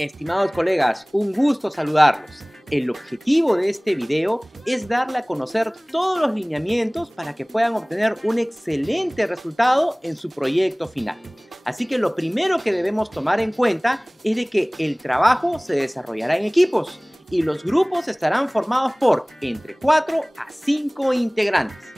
Estimados colegas, un gusto saludarlos. El objetivo de este video es darle a conocer todos los lineamientos para que puedan obtener un excelente resultado en su proyecto final. Así que lo primero que debemos tomar en cuenta es de que el trabajo se desarrollará en equipos y los grupos estarán formados por entre 4 a 5 integrantes.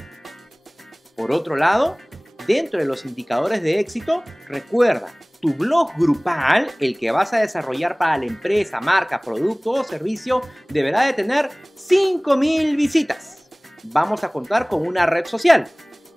Por otro lado, dentro de los indicadores de éxito, recuerda tu blog grupal, el que vas a desarrollar para la empresa, marca, producto o servicio, deberá de tener 5000 visitas. Vamos a contar con una red social.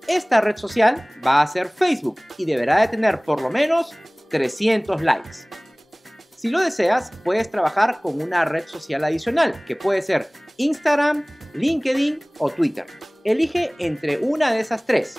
Esta red social va a ser Facebook y deberá de tener por lo menos 300 likes. Si lo deseas, puedes trabajar con una red social adicional, que puede ser Instagram, LinkedIn o Twitter. Elige entre una de esas tres.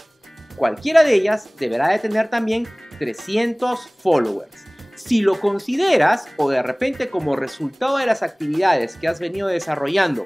Cualquiera de ellas deberá de tener también 300 followers. Si lo consideras o de repente como resultado de las actividades que has venido desarrollando,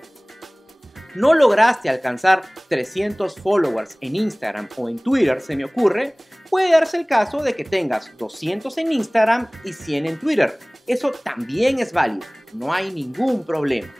no lograste alcanzar 300 followers en Instagram o en Twitter, se me ocurre, puede darse el caso de que tengas 200 en Instagram y 100 en Twitter. Eso también es válido, no hay ningún problema.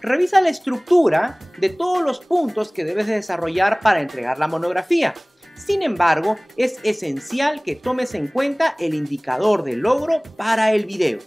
Revisa la estructura de todos los puntos que debes desarrollar para entregar la monografía sin embargo, es esencial que tomes en cuenta el indicador de logro para el video.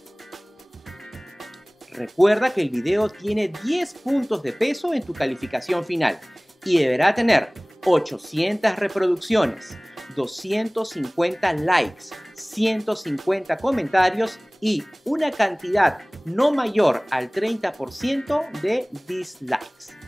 Recuerda que el video tiene 10 puntos de peso en tu calificación final y deberá tener 800 reproducciones, 250 likes, 150 comentarios y una cantidad no mayor al 30% de dislikes.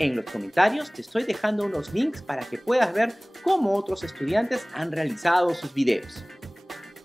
En los comentarios te estoy dejando unos links para que puedas ver cómo otros estudiantes han realizado sus videos.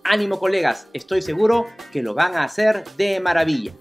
Ánimo colegas, estoy seguro que lo van a hacer de maravilla.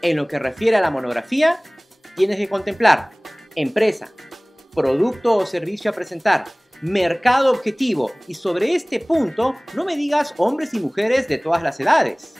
En lo que refiere a la monografía, tienes que contemplar empresa, producto o servicio a presentar, mercado objetivo y sobre este punto no me digas hombres y mujeres de todas las edades.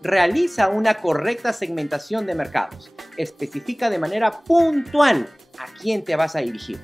Realiza una correcta segmentación de mercados especifica de manera puntual a quién te vas a dirigir.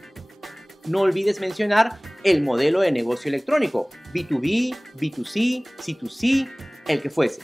No olvides mencionar el modelo de negocio electrónico, B2B, B2C, C2C, el que fuese.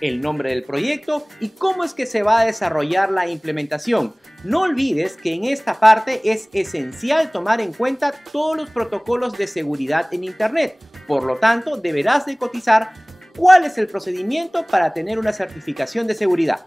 El nombre del proyecto y cómo es que se va a desarrollar la implementación. No olvides que en esta parte es esencial tomar en cuenta todos los protocolos de seguridad en Internet. Por lo tanto, deberás de cotizar cuál es el procedimiento para tener una certificación de seguridad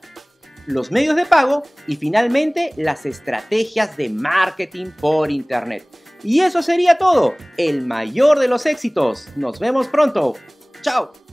los medios de pago y finalmente las estrategias de marketing por Internet. Y eso sería todo, el mayor de los éxitos. Nos vemos pronto. Chao.